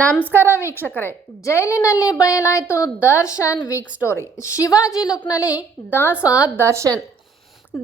ನಮಸ್ಕಾರ ವೀಕ್ಷಕರೇ. ಜೈಲಿನಲ್ಲಿ ಬಯಲಾಯಿತು ದರ್ಶನ್ ವೀಕ್ ಸ್ಟೋರಿ. ಶಿವಾಜಿ ಲುಕ್ನಲ್ಲಿ ದಾಸ ದರ್ಶನ್.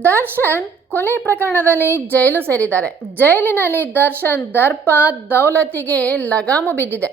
ದರ್ಶನ್ ಕೊಲೆ ಪ್ರಕರಣದಲ್ಲಿ ಜೈಲು ಸೇರಿದ್ದಾರೆ. ಜೈಲಿನಲ್ಲಿ ದರ್ಶನ್ ದರ್ಪ ದೌಲತಿಗೆ ಲಗಾಮು ಬಿದ್ದಿದೆ.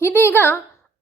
ಇದೀಗ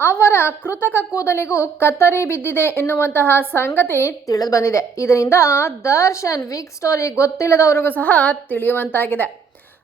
ಅವರ ಕೃತಕ ಕೂದಲಿಗೂ ಕತ್ತರಿ ಬಿದ್ದಿದೆ ಎನ್ನುವಂತಹ ಸಂಗತಿ ತಿಳಿದು ಬಂದಿದೆ ಇದರಿಂದ ದರ್ಶನ್ ವೀಕ್ ಸ್ಟೋರಿ ಗೊತ್ತಿಲ್ಲದವರಿಗೂ ಸಹ ತಿಳಿಯುವಂತಾಗಿದೆ.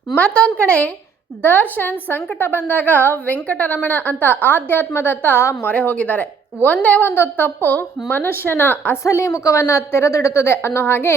ಮತ್ತೊಂದು ಕಡೆ ದರ್ಶನ್ ಸಂಕಟ ಬಂದಾಗ ವೆಂಕಟರಮಣ ಅಂತ ಆಧ್ಯಾತ್ಮದತ್ತ ಮೊರೆ ಹೋಗಿದ್ದಾರೆ. ಒಂದೇ ಒಂದು ತಪ್ಪು ಮನುಷ್ಯನ ಅಸಲಿ ಮುಖವನ್ನ ತೆರೆದಿಡುತ್ತದೆ ಅನ್ನೋ ಹಾಗೆ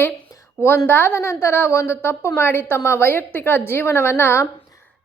ಒಂದಾದ ನಂತರ ಒಂದು ತಪ್ಪು ಮಾಡಿ ತಮ್ಮ ವೈಯಕ್ತಿಕ ಜೀವನವನ್ನ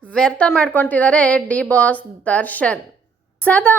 ವ್ಯರ್ಥ ಮಾಡ್ಕೊತಿದ್ದಾರೆ ಡಿ ಬಾಸ್ ದರ್ಶನ್. ಸದಾ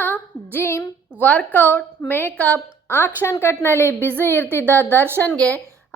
ಜಿಮ್, ವರ್ಕೌಟ್, ಮೇಕಪ್, ಆಕ್ಷನ್ ಕಟ್ನಲ್ಲಿ ಬ್ಯುಸಿ ಇರ್ತಿದ್ದ ದರ್ಶನ್ಗೆ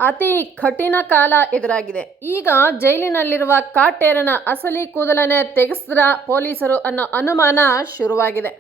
ಅತಿ ಕಠಿಣ ಕಾಲ ಎದುರಾಗಿದೆ. ಈಗ ಜೈಲಿನಲ್ಲಿರುವ ಕಾಟೇರನ ಅಸಲಿ ಕೂದಲನ್ನೇ ತೆಗೆಸಿದ್ರ ಪೊಲೀಸರು ಅನ್ನೋ ಅನುಮಾನ ಶುರುವಾಗಿದೆ.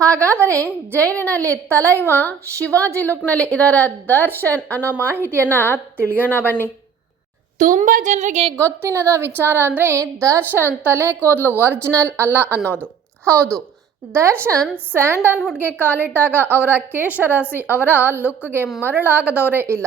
ಹಾಗಾದರೆ ಜೈಲಿನಲ್ಲಿ ತಲೈವ ಶಿವಾಜಿ ಲುಕ್ನಲ್ಲಿ ಇದರ ದರ್ಶನ್ ಅನ್ನೋ ಮಾಹಿತಿಯನ್ನು ತಿಳಿಯೋಣ ಬನ್ನಿ. ತುಂಬ ಜನರಿಗೆ ಗೊತ್ತಿಲ್ಲದ ವಿಚಾರ ಅಂದರೆ ದರ್ಶನ್ ತಲೆ ಕೂದಲು ಒರಿಜಿನಲ್ ಅಲ್ಲ ಅನ್ನೋದು. ಹೌದು, ದರ್ಶನ್ ಸ್ಯಾಂಡಲ್ವುಡ್ಗೆ ಕಾಲಿಟ್ಟಾಗ ಅವರ ಕೇಶರಾಸಿ ಅವರ ಲುಕ್ಗೆ ಮರಳಾಗದವರೇ ಇಲ್ಲ.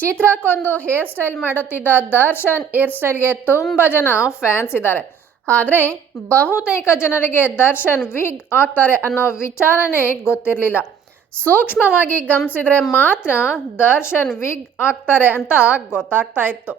ಚಿತ್ರಕ್ಕೊಂದು ಹೇರ್ ಸ್ಟೈಲ್ ಮಾಡುತ್ತಿದ್ದ ದರ್ಶನ್ ಹೇರ್ ಸ್ಟೈಲ್ಗೆ ತುಂಬ ಜನ ಫ್ಯಾನ್ಸ್ ಇದ್ದಾರೆ. ಆದರೆ ಬಹುತೇಕ ಜನರಿಗೆ ದರ್ಶನ್ ವಿಗ್ ಆಗ್ತಾರೆ ಅನ್ನೋ ವಿಚಾರನೇ ಗೊತ್ತಿರಲಿಲ್ಲ. ಸೂಕ್ಷ್ಮವಾಗಿ ಗಮನಿಸಿದ್ರೆ ಮಾತ್ರ ದರ್ಶನ್ ವಿಗ್ ಆಗ್ತಾರೆ ಅಂತ ಗೊತ್ತಾಗ್ತಾ ಇತ್ತು.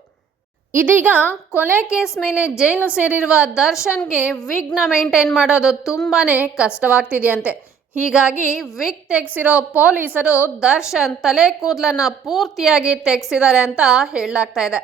ಇದೀಗ ಕೊಲೆ ಕೇಸ್ ಮೇಲೆ ಜೈಲು ಸೇರಿರುವ ದರ್ಶನ್ಗೆ ವಿಗ್ನ ಮೇಂಟೈನ್ ಮಾಡೋದು ತುಂಬಾ ಕಷ್ಟವಾಗ್ತಿದೆಯಂತೆ. ಹೀಗಾಗಿ ವಿಕ್ ತೆಗೆಸಿರೋ ಪೊಲೀಸರು ದರ್ಶನ್ ತಲೆ ಕೂದಲನ್ನ ಪೂರ್ತಿಯಾಗಿ ತೆಗೆಸಿದ್ದಾರೆ ಅಂತ ಹೇಳಲಾಗ್ತಾ ಇದೆ.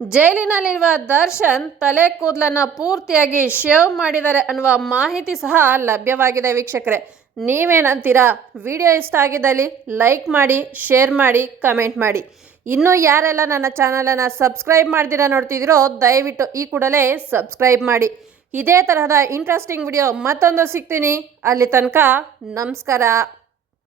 ಜೈಲಿನಲ್ಲಿರುವ ದರ್ಶನ್ ತಲೆ ಕೂದಲನ್ನ ಪೂರ್ತಿಯಾಗಿ ಶೇವ್ ಮಾಡಿದ್ದಾರೆ ಅನ್ನುವ ಮಾಹಿತಿ ಸಹ ಲಭ್ಯವಾಗಿದೆ ವೀಕ್ಷಕರೇ. ನೀವೇನಂತೀರಾ? ವಿಡಿಯೋ ಇಷ್ಟ ಆಗಿದ್ದಲ್ಲಿ ಲೈಕ್ ಮಾಡಿ, ಶೇರ್ ಮಾಡಿ, ಕಮೆಂಟ್ ಮಾಡಿ. ಇನ್ನೂ ಯಾರೆಲ್ಲ ನನ್ನ ಚಾನಲನ್ನು ಸಬ್ಸ್ಕ್ರೈಬ್ ಮಾಡ್ದಿರ ನೋಡ್ತಿದ್ದೀರೋ ದಯವಿಟ್ಟು ಈ ಕೂಡಲೇ ಸಬ್ಸ್ಕ್ರೈಬ್ ಮಾಡಿ. ಇದೇ ತರಹದ ಇಂಟ್ರೆಸ್ಟಿಂಗ್ ವಿಡಿಯೋ ಮತ್ತೊಂದು ಸಿಗ್ತೀನಿ. ಅಲ್ಲಿ ತನಕ ನಮಸ್ಕಾರ.